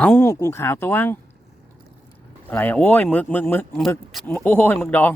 เอ้ากุ้งขาวตวงอะไรอะโอ้ยมึกมึกมึกมึกโอ้ยมึกดอง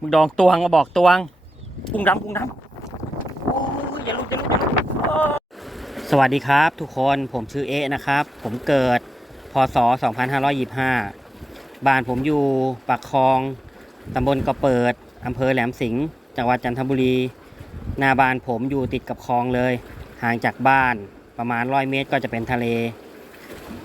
มึกดองตวงมาบอกตวงกุ้งดำกุ้งดำโอ้ยอย่าลุกอย่าลุกอย่าลุกสวัสดีครับ ทุกคนผมชื่อเอะนะครับ ผมเกิดพศ 2525 บ้านผมอยู่ปากคลองตำบลกระเปิดอำเภอแหลมสิงห์จังหวัดจันทบุรี หน้าบ้านผมอยู่ติดกับคลองเลย ห่างจากบ้านประมาณร้อยเมตรก็จะเป็นทะเล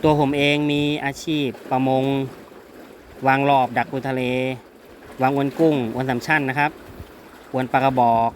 ตัวผมเองมีอาชีพประมง วางรอบดักปูทะเล วางอวนกุ้งอวนสามชั้นนะครับอวนปลากระบอก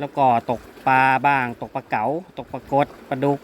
แล้วก็ตกปลาบ้าง ตกปลาเก๋าตกปลากดปลาดุก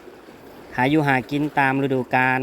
หาอยู่หากินตามฤดูกาล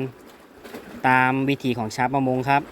ตามวิถีของชาวประมงครับ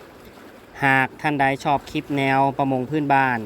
หากท่านใดชอบคลิปแนวประมงพื้นบ้าน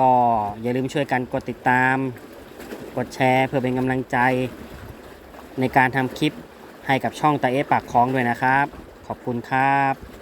ก็อย่าลืมช่วยกันกดติดตาม กดแชร์เพื่อเป็นกำลังใจในการทำคลิป ให้กับช่องตาเอปากคลองด้วยนะครับ ขอบคุณครับ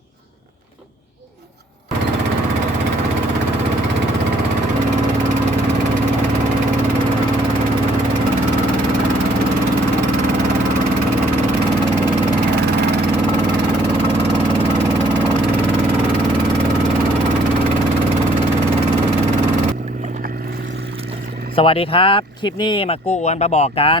สวัสดีครับ คลิปนี้มากู้อวนปลาบอกกัน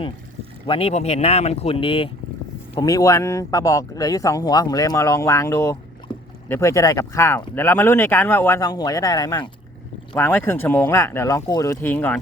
วันนี้ผมเห็นหน้ามันขุนดี ผมมีอวนปลาบอกเหลืออยู่สองหัว ผมเลยมาลองวางดู เดี๋ยวเพื่อจะได้กับข้าว เดี๋ยวเรามาลุ้นในการว่าอวนสองหัวจะได้อะไรมั่ง วางไว้ครึ่งชั่วโมงละ เดี๋ยวลองกู้ดูทิ้งก่อน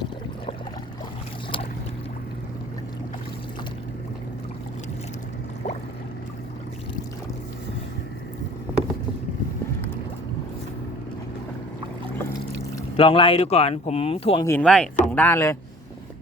ลองไล่ดูก่อน ผมทวงหินไว้สองด้านเลย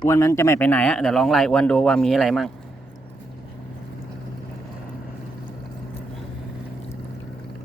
อวนมันจะไม่ไปไหนอะเดี๋ยวลองไล่อวนดูว่ามีอะไรมั่ง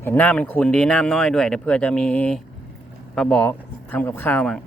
เห็นหน้ามันขุนดีน้ำน้อยด้วยเดี๋ยวเพื่อจะมีปลาบอกทำกับข้าวมั่ง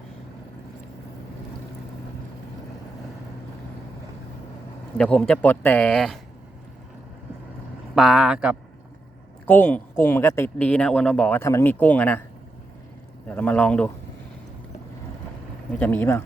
เดี๋ยวผมจะปลดแต่ปลากับกุ้ง กุ้งมันก็ติดดีนะอวนมาบอกว่าถ้ามันมีกุ้งอะนะ เดี๋ยวเรามาลองดู มันจะมีเปล่า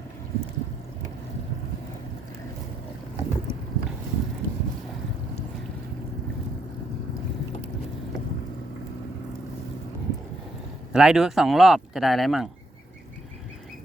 ไล่ดูสองรอบจะได้อะไรมั่ง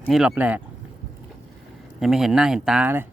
นี่รอบแรก ยังไม่เห็นหน้าเห็นตาเลย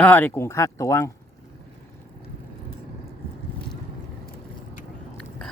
อ้าวได้กุ้งคักตวง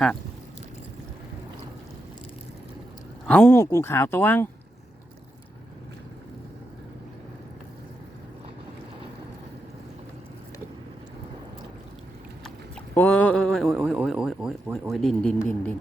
ครับเอากุ้งขาวตวงโอ้ยโอ้ยโอ้ยโอ้ยโอ้ยโอ้ยโอ้ยโอ้ยดินดินดินดิน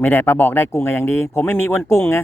ไม่ได้ปลาบอกได้กุ้งกันอย่างดี ผมไม่มีอวนกุ้งไง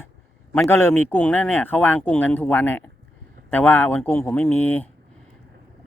มันก็เลยมีกุ้งนั่นเนี่ยเขาวางกุ้งกันทุกวันเนี่ยแต่ว่าอวนกุ้งผมไม่มี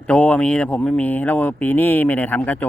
โจมีแต่ผมไม่มี แล้วปีนี้ไม่ได้ทำกระโจ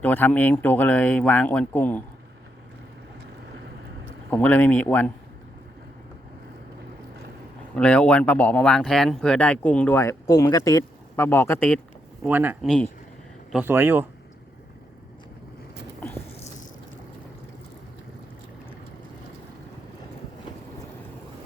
โจทำเองโจก็เลยวางอวนกุ้ง ผมก็เลยไม่มีอวนเลยอวนปลาบอกมาวางแทนเพื่อได้กุ้งด้วย กุ้งมันก็ติดปลาบอกก็ติดอวนอะ นี่ ตัวสวยอยู่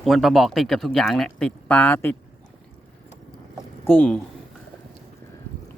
อวนปลาบอกติดกับทุกอย่างเนี่ยติดปลาติด กุ้ง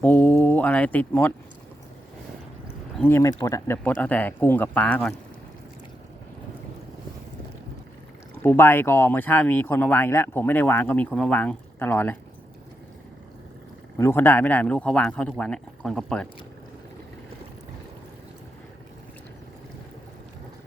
ปูอะไรติดหมด ยังไม่ปลดอะเดี๋ยวปลดเอาแต่กุ้งกับปลาก่อน ปูใบก็เมื่อชาติมีคนมาวางอีกแล้ว ผมไม่ได้วางก็มีคนมาวางตลอดเลยไม่รู้เขาได้ไม่ได้ไม่รู้เขาวางเข้าทุกวันเนี่ยคนก็เปิด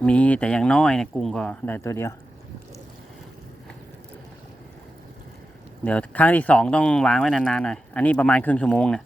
มีแต่อยังน้อยเนี่ยกุ้งก็ได้ตัวเดียว เดี๋ยวครั้งที่สองต้องวางไว้นานๆหน่อยอันนี้ประมาณครึ่งชั่วโมงเนี่ย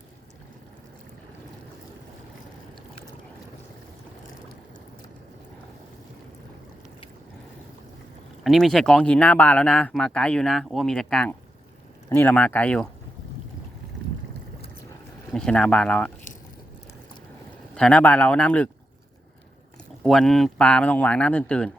อันนี้ไม่ใช่กองหินหน้าบานแล้วนะ มาไกลอยู่นะ โอ้มีแต่ก้าง อันนี้เรามาไกลอยู่ ไม่ใช่หน้าบานเราอะแถวหน้าบานเราน้ำลึก อวนปลามันต้องวางน้ำตื่นๆ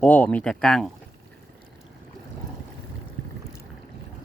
โอ้ มีแต่กั้ง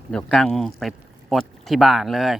เดี๋ยวกั้งไปปลดที่บ้านเลย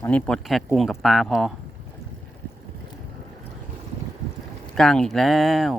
วันนี้ปลดแค่กุ้งกับปลาพอ กั้งอีกแล้ว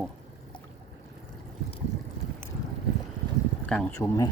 กั้งชุมไหม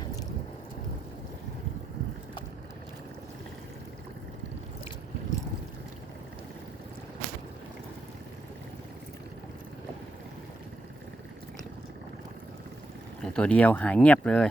แต่ตัวเดียวหายเงียบเลย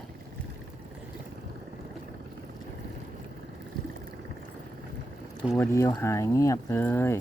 ตัวเดียวหายเงียบเลย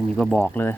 ไม่มีก็บอกเลย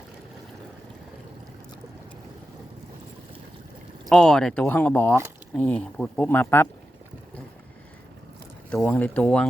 อ้อได้ตัวข้างกระบอก นี่พูดปุ๊บมาปั๊บตวงเลยตวง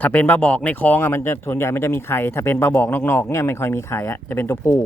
ถ้าเป็นปลาบอกในคลองอะมันจะส่วนใหญ่มันจะมีไข่ถ้าเป็นปลาบอกนอกๆเนี่ยไม่ค่อยมีไข่อะจะเป็นตัวผู้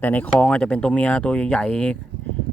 แต่ในคลองอาจจะเป็นตัวเมียตัวใหญ่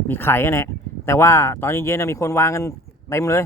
มีไข่กันแหละแต่ว่าตอนเย็นๆนะมีคนวางกันเต็มเลย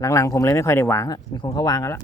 หลังๆ ผมเลยไม่ค่อยได้วางละมีคนเขาวางกันละ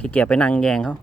ขี้เกียจไปนั่งแยงเขา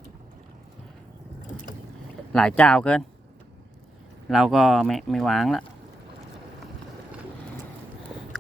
หลายเจ้าเกิน เราก็ไม่ไม่วางละ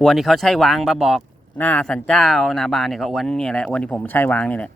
อวนที่เขาใช้วางปลาบอกหน้าสันเจ้านาบานเนี่ยก็อวนเนี่ยแหละอวนที่ผมใช้วางนี่แหละ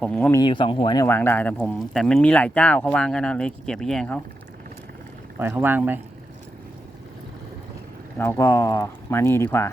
ผมก็มีอยู่สองหัวเนี่ยวางได้แต่ผม แต่มันมีหลายเจ้าเขาวางกันนะเลยขี้เกียจไปแย่งเขาปล่อยเขาวางไปเราก็มานี่ดีกว่า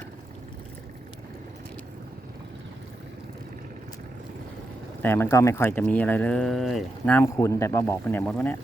แต่มันก็ไม่ค่อยจะมีอะไรเลย น้ำขุนแต่ปลาบอกเป็นเนี่ยหมดวะเนี่ย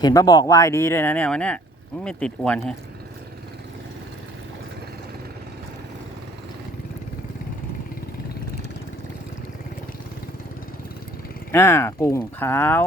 เห็นปลาบอกว่ายดีด้วยนะเนี่ยวันเนี้ยไม่ติดอวนฮะอ่ากุ้งขาว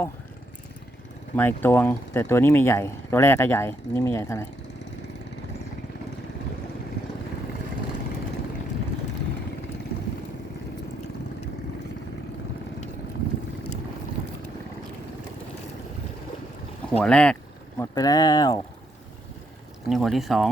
มาอีกตัวงแต่ตัวนี้ไม่ใหญ่ ตัวแรกก็ใหญ่ นี่ไม่ใหญ่เท่าไหร่ หัวแรก หมดไปแล้ว อันนี่หัวที่สอง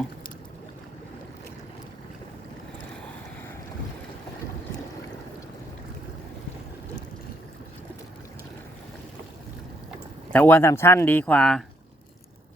แต่อวนสามชั้นดีกว่า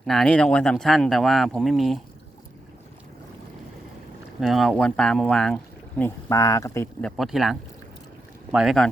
หนานี่ต้องอวนสามชั้น แต่ว่าผมไม่มีเลยเอาอวนปลามาวาง นี่ปลากระติดเดี๋ยวปลดทีหลังปล่อยไว้ก่อน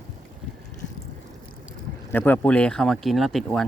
เดี๋ยวเพื่อปูเลเข้ามากินแล้วติดอวน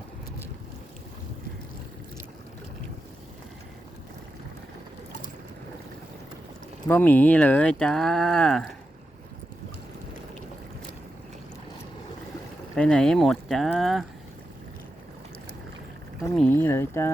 บ่มีเลยจ้า ไปไหนหมดจ้าก็มีเลยจ้า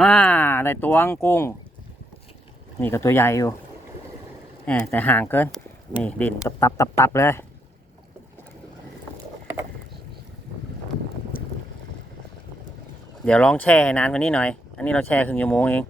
อ่าได้ตัวงกุ้ง นี่ก็ตัวใหญ่อยู่แหมแต่ห่างเกิน นี่ดินตับตับตับตับเลยเดี๋ยวลองแช่ให้นานกว่านี้หน่อย อันนี้เราแช่ครึ่งชั่วโมงเอง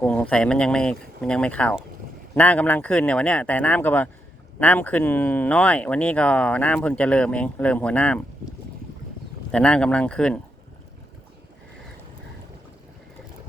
กุ้งสงสัยมันยังไม่มันยังไม่เข้าน้ำกำลังขึ้นเนี่ยวันเนี้ยแต่น้ำก็บน้ำขึ้นน้อย วันนี้ก็น้ำเพิ่งจะเริ่มเองเริ่มหัวน้ำแต่น้ำกำลังขึ้น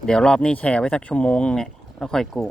เดี๋ยวรอบนี้แช่ไว้สักชั่วโมงเนี่ยแล้วค่อยกู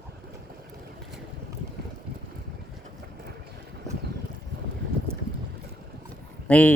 นี่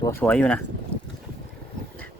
ตัวสวยอยู่นะ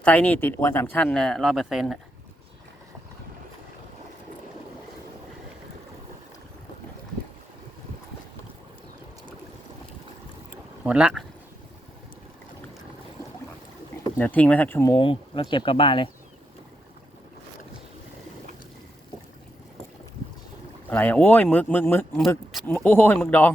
ซส์นี่ติดอวนสามชั้นเลยร้อยเปอร์เซ็นต์หมดละ เดี๋ยวทิ้งไว้สักชั่วโมง แล้วเก็บกลับบ้านเลยอะไรอะโอ้ยมึกมึกมึกมึกโอ้ยมึกดอง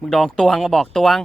มึกดองตวงมาบอกตวง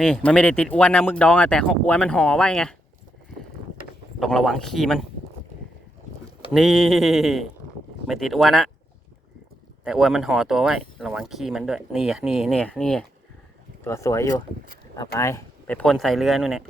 นี่มันไม่ได้ติดอวนนะมึกดองอะแต่อวนมันห่อไว้ไง ต้องระวังขี้มัน นี่ ไม่ติดอวนนะแต่อวนมันห่อตัวไว้ ระวังขี้มันด้วย นี่อะนี่เนี่ยนี่ตัวสวยอยู่เอาไป ไปพ่นใส่เรือนู่นเนี่ย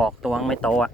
บอกตัวงไม่โตอะ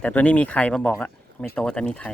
แต่ตัวนี้มีไข่มาบอกอะไม่โตแต่มีไข่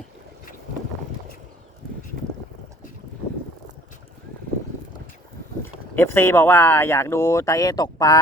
เอฟซีบอกว่าอยากดูตาเอตกปลา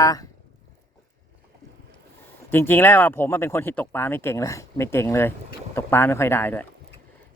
จริง ๆ แล้วว่าผมเป็นคนที่ตกปลาไม่เก่งเลย ไม่เก่งเลย ตกปลาไม่ค่อยได้ด้วย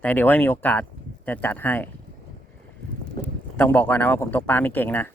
แต่เดี๋ยวไว้มีโอกาสจะจัดให้ ต้องบอกก่อนนะว่าผมตกปลาไม่เก่งนะ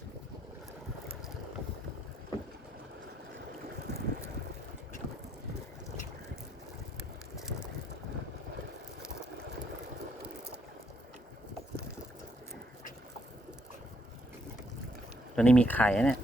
ตัวนี้มีไข่นะเนี่ย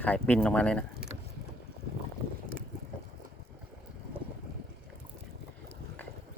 ไข่ปิ้นออกมาเลยนะ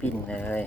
ปิ้นเลย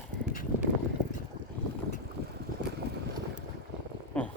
อืม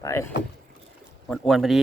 ไป อ้วนพอดี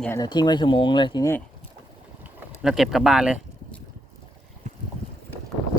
เนี่ยเดี๋ยวทิ้งไว้ชั่วโมงเลยทีนี้แล้วเก็บกลับบ้านเลย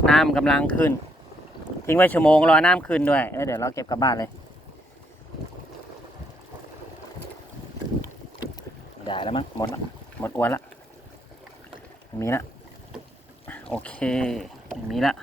น้ำกำลังขึ้น ทิ้งไว้ชั่วโมงรอน้ำขึ้นด้วยแล้วเดี๋ยวเราเก็บกลับบ้านเลยไม่ได้แล้วมั้งหมดละหมดอวนละไม่มีละโอเคไม่มีละ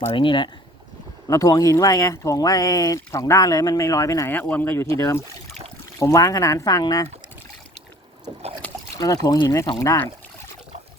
ปล่อยไว้นี่แหละ เราถ่วงหินไว้ไงถ่วงไว้สองด้านเลยมันไม่ลอยไปไหนอะอวมก็อยู่ที่เดิม ผมวางขนานฟังนะ แล้วก็ถ่วงหินไว้สองด้าน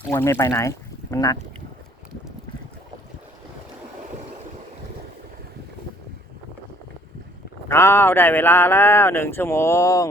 อวนไม่ไปไหน มันหนักอ้าวได้เวลาแล้วหนึ่งชั่วโมง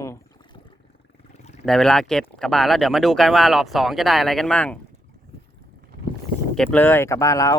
ได้เวลาเก็บกลับบ้านแล้วเดี๋ยวมาดูกันว่ารอบสองจะได้อะไรกันมั่ง เก็บเลยกลับบ้านเรา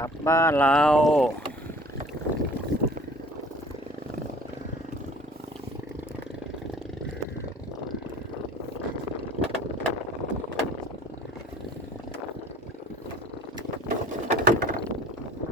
กลับบ้านเรา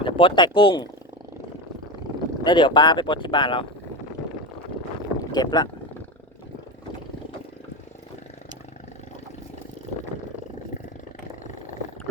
เดี๋ยวปลดแต่กุ้ง แล้วเดี๋ยวปลาไปปลดที่บ้านเรา เก็บละ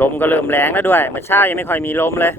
ลมก็เริ่มแรงแล้วด้วยเมื่อเช้ายังไม่ค่อยมีลมเลย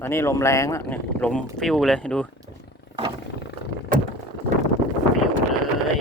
ตอนนี้ลมแรงแล้วเนี่ยลมฟิวเลยดูฟิวเลย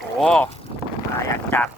โอ้ปลาอยากจับ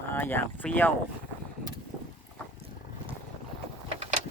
มาอย่าง เฟี้ยว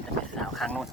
จะไปสาวข้างนู้น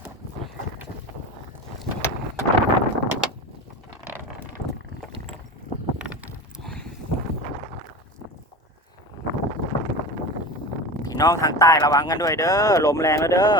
พี่น้องทางใต้ระวังกันด้วยเด้อลมแรงแล้วเด้อ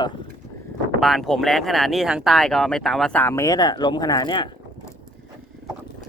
บ้านผมแรงขนาดนี้ทางใต้ก็ไม่ต่ำกว่าสามเมตรอะลมขนาดเนี้ย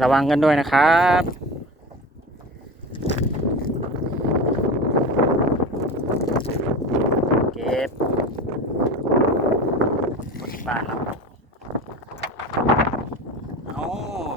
ระวังกันด้วยนะครับ เก็บคนที่ บ้านเราเอา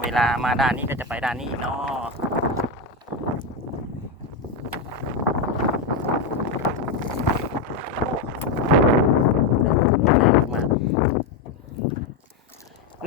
เวลามาด้านนี้ก็จะไปด้านนี้อีกเนาะ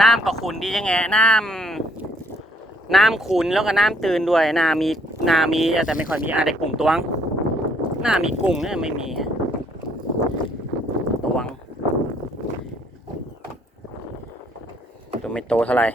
น้ำก็ขุนดียังไงน้ำน้ำขุนแล้วก็น้ำตื่นด้วยนามีนามีแต่ไม่ค่อยมีอะไรกุ้งตวงหน้ามีกุ้งเนี่ยไม่มีฮะ ตวงตัวไม่โตเท่าไหร่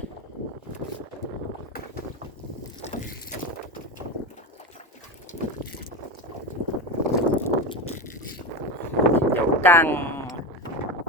เดี๋ยว กัง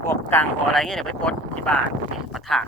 พวกกังพวกอะไรเงี้ยเดี๋ยวไปปลดที่บ้านนี่ปะถา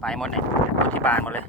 ไปหมดเลยปลดที่บ้านหมดเลย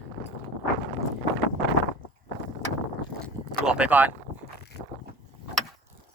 รวบไปก่อน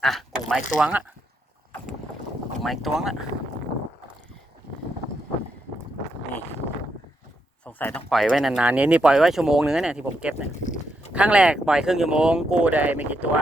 อะกุ้งไม้ตวงอะกุ้งไม้ตวงอะ นี่ สงสัยต้องปล่อยไว้นานๆนี้นี่ปล่อยไว้ชั่วโมงนึงเนี่ยที่ผมเก็บเนี่ยครั้งแรกปล่อยครึ่งชั่วโมง กู้ได้ไม่กี่ตัว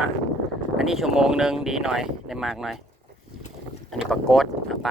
อันนี้ชั่วโมงหนึ่งดีหน่อย ได้มากหน่อย มีปรากฏเอาไป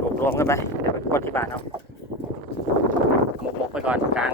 รวบรวมกันไปเดี๋ยวไปกดที่บ้านเอาหมกหมกไปก่อนกลาง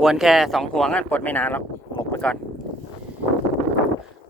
อวนแค่สองห่วงอะปลดไม่นานหรอกหมกไปก่อน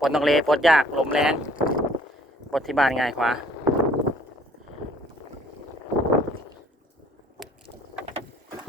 ปลดตองเลปลดยากลมแรงปลดที่บ้านง่ายกว่า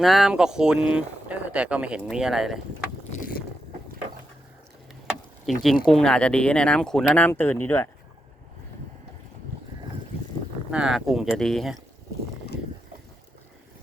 น้ำก็ขุนแต่ก็ไม่เห็นมีอะไรเลย จริง ๆ กุ้งน่าจะดีในน้ำขุนแล้วน้ำตื่นดีด้วย หน้ากุ้งจะดีฮะ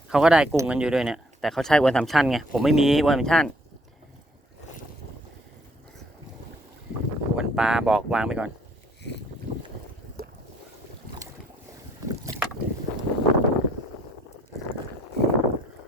เขาก็ได้กุ้งกันอยู่ด้วยเนี่ย แต่เขาใช้อวนสามชั้นไง ผมไม่มีอวนสามชั้นอวนปลาบอกวางไปก่อน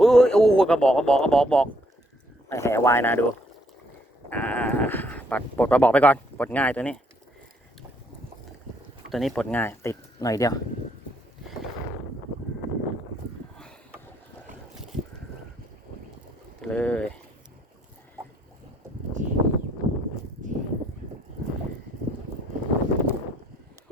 อุ้ยอู้ยกระบอกกระบอกกระบอกบอกไอ้แหวายนะดู ปัดปลดกระบอกไปก่อนปลดง่ายตัวนี้ ตัวนี้ปลดง่ายติดหน่อยเดียว เลย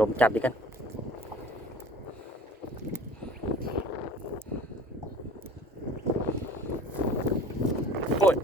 ลมจับดีกัน โอ้ย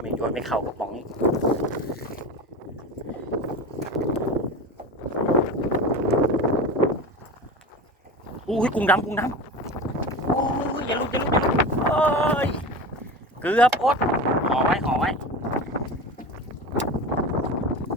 ไม่โยนไม่เข่ากระป๋องนี้อู้ย กุ้งดำกุ้งดำโอ้ยอย่าลุกอย่าลุกอย่าลุกเอ้ยเกือบอดห่อไว้ห่อไว้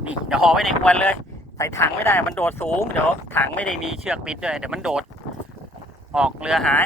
นี่เดี๋ยวห่อไว้ในควันเลย ใส่ถังไม่ได้มันโดดสูงเดี๋ยวถังไม่ได้มีเชือกปิดด้วยเดี๋ยวมันโดด ออกเรือหาย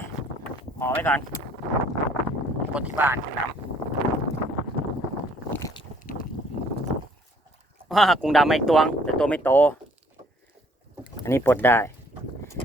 ห่อไว้ก่อนบนที่บ้านกุ้งดำว่ากุ้งดำมาอีกตัวแต่ตัวไม่โต อันนี้ปลดได้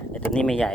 ไอ้ตัวนี้ไม่ใหญ่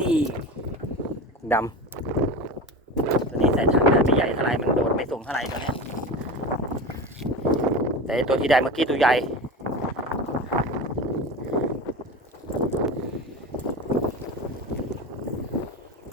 นี่กุ้ง ดำตัวนี้ใส่ถังได้ไม่ใหญ่เท่าไรมันโดดไม่สูงเท่าไรตัวนี้แต่ตัวที่ได้เมื่อกี้ตัวใหญ่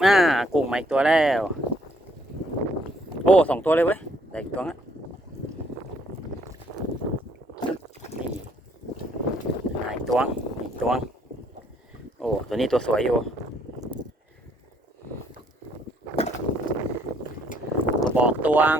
อ่ากุ้งมาอีกตัวแล้ว โอ้สองตัวเลยเว้ยได้อีกตัวนะนี่อีกตัวอีกตัวโอ้ตัวนี้ตัวสวยอยู่กระบอก ตวง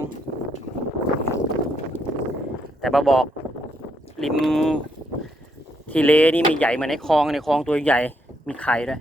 แต่บะบอกริมที่เลนี่มีใหญ่เหมือนในคลองในคลองตัวใหญ่มีไข่ด้วย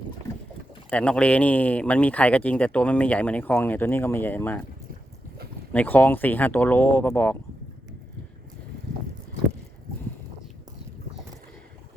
แต่นอกเลนี่มันมีไข่ก็จริง แต่ตัวมันไม่ใหญ่เหมือนในคลองเนี่ยตัวนี้ก็ไม่ใหญ่มาก ในคลองสี่ห้าตัวโลประบอก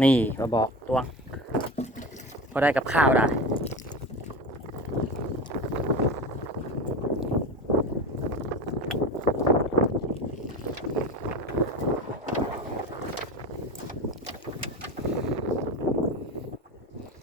นี่ประบอกตัวพอได้กับข้าวได้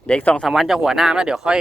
เด็กสองสามวันจะหัวน้ำแล้วเดี๋ยวค่อย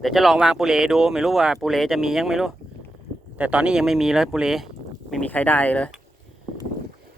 เดี๋ยวจะลองวางปูเลดู ไม่รู้ว่าปูเลจะมียังไม่รู้ แต่ตอนนี้ยังไม่มีเลยปูเลไม่มีใครได้เลย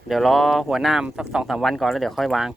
เดี๋ยวรอหัวน้ำสักสองสามวันก่อนแล้วเดี๋ยวค่อยวาง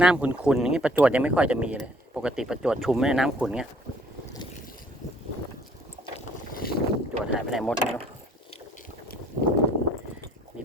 น้ำขุนๆอย่างนี้ประจวดยังไม่ค่อยจะมีเลย ปกติประจวดชุมไม่น้ำขุนเงี้ย ประจวดหายไปไหนหมดไม่รู้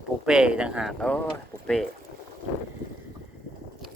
ปูเป้ต่างหากโอ้ปูเป้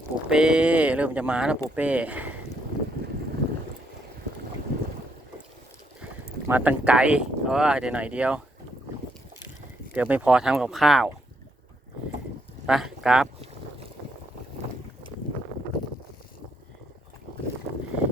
ปูเป้เริ่มจะมาแล้วปูเป้มาตั้งไกลเออเดี๋ยวหน่อยเดียวเกือบไม่พอทำกับข้าวไปกราฟ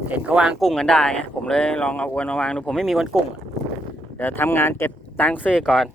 เห็นเขาวางกุ้งกันได้ไงผมเลยลองเอาอวนมาวางดูผมไม่มีอวนกุ้ง เดี๋ยวทำงานเก็บตังค์ซื้อก่อน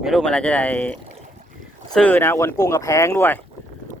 ไม่รู้มื่อะไรจะได้ซื้อนะอวนกุ้งกับแพงด้วย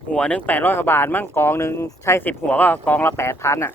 หัวหนึ่งแปดร้อยกว่าบาทมั่งกองหนึ่งใช่สิบหัวก็กองละแปดพันอะ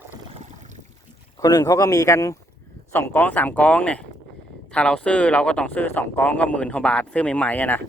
คนอื่นเขาก็มีกันสองกองสามกองเนี่ย ถ้าเราซื้อเราก็ต้องซื้อสองกองก็หมื่นกว่าบาทซื้อใหม่ๆอะนะ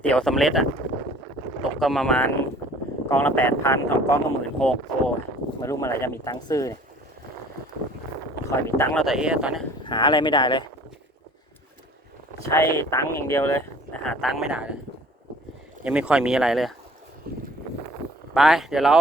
เตี๋ยวสำเร็จอะ ตกก็ประมาณกองละแปดพันสองกองก็หมื่นหกโอ้ไม่รู้เมื่อไรจะมีตังค์ซื้อคอยมีตังค์เราแต่เอ๊ะตอนนี้หาอะไรไม่ได้เลย ใช้ตังค์อย่างเดียวเลยหาตังค์ไม่ได้เลยยังไม่ค่อยมีอะไรเลย ไป เดี๋ยวเรา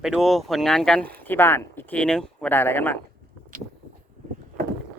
ไปดูผลงานกันที่บ้านอีกทีนึงว่าได้อะไรกันบ้าง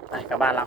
ไปกลับบ้านเรา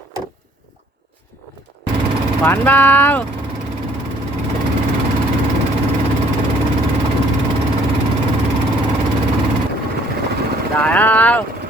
หวานเบาได้อะ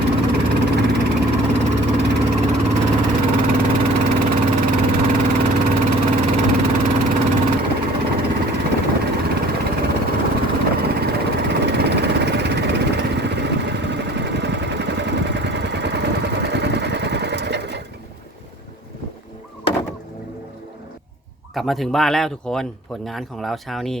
กลับมาถึงบ้านแล้วทุกคนผลงานของเราเช้านี้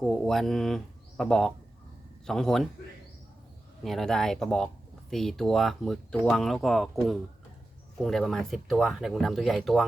กูอวนประบอกสองผลเนี่ยเราได้ประบอกสี่ตัวหมึกตวงแล้วก็กุ้งกุ้งได้ประมาณสิบตัวได้กุ้งดำตัวใหญ่ตวง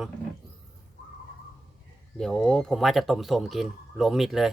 เดี๋ยวผมว่าจะต้มส้มกินรวมมิดเลย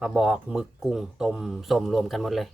ปลาบอกหมึกกุ้งต้มส้มรวมกันหมดเลย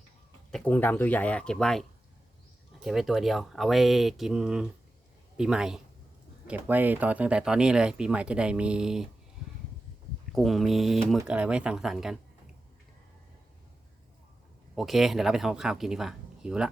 แต่กุ้งดำตัวใหญ่อะเก็บไว้ เก็บไว้ตัวเดียว เอาไว้กินปีใหม่ เก็บไว้ตอนตั้งแต่ตอนนี้เลย ปีใหม่จะได้มีกุ้งมีหมึกอะไรไว้สังสรรค์กัน โอเค เดี๋ยวเราไปทำข้าวกินดีกว่า หิวละ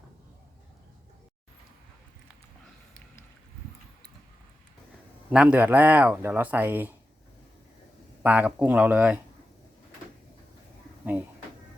น้ำเดือดแล้ว เดี๋ยวเราใส่ปลากับกุ้งเราเลย นี่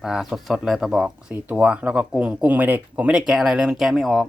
ปลาสดๆเลยปลาบอกสี่ตัว แล้วก็กุ้งกุ้งไม่ได้ผมไม่ได้แกะอะไรเลย มันแกะไม่ออก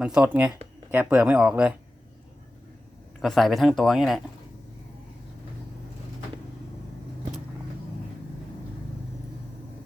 มันสดไง แกะเปลือกไม่ออกเลย ก็ใส่ไปทั้งตัวนี่แหละ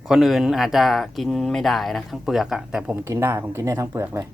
คนอื่นอาจจะกินไม่ได้นะทั้งเปลือกอะแต่ผมกินได้ ผมกินได้ทั้งเปลือกเลย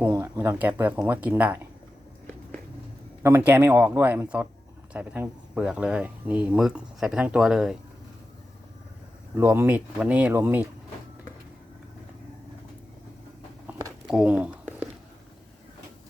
กุ้งอะไม่ต้องแกะเปลือกผมก็กินได้แล้วมันแกะไม่ออกด้วย มันสดใส่ไปทั้งเปลือกเลย นี่มึกใส่ไปทั้งตัวเลย รวมมิดวันนี้รวมมิดกุ้ง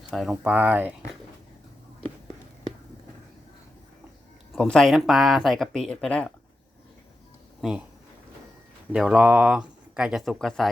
ใส่ลงไป ผมใส่น้ำปลาใส่กะปิไปแล้ว นี่ เดี๋ยวรอใกล้จะสุกก็ใส่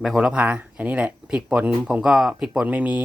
ใบโหระพาแค่นี้แหละพริกป่นผมก็พริกป่นไม่มี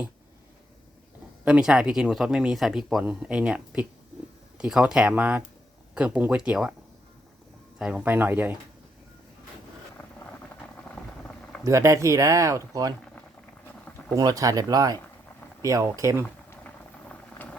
เออไม่ใช่พริกขี้หนูสดไม่มีใส่พริกป่นไอเนี่ยพริกที่เขาแถมมาเครื่องปรุงก๋วยเตี๋ยวอะใส่ลงไปหน่อยเดียวเองเดือดได้ที่แล้วทุกคนปรุงรสชาติเรียบร้อย เปรี้ยวเค็ม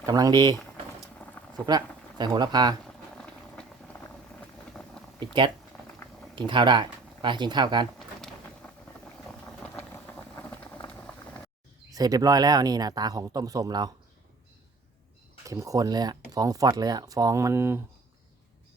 กำลังดี สุกละใส่โหระพา ปิดแก๊สกินข้าวได้ ไปกินข้าวกัน เสร็จเรียบร้อยแล้วนี่นะตาของต้มสมเรา เข้มข้นเลยอะฟองฟอดเลยอะฟองมัน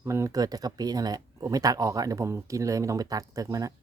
มันเกิดจากกะปินั่นแหละผมไม่ตักออกอะเดี๋ยวผมกินเลยไม่ต้องไปตักเตึกมันนะ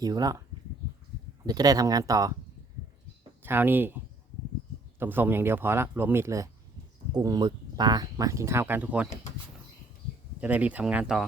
หิวแล้ว เดี๋ยวจะได้ทำงานต่อ เช้านี้ต้มสมอย่างเดียวพอละรวมมิดเลย กุ้งหมึก ปลา มากินข้าวกันทุกคน จะได้รีบทำงานต่อ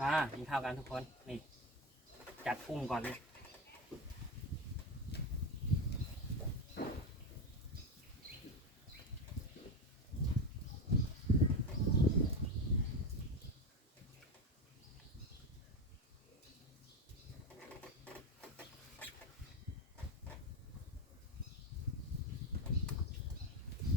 มากินข้าวกันทุกคน นี่ จัดกุ้งก่อนเลย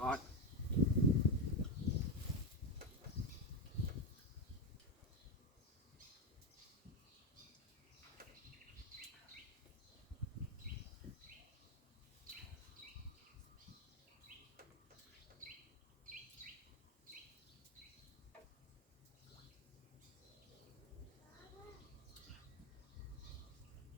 not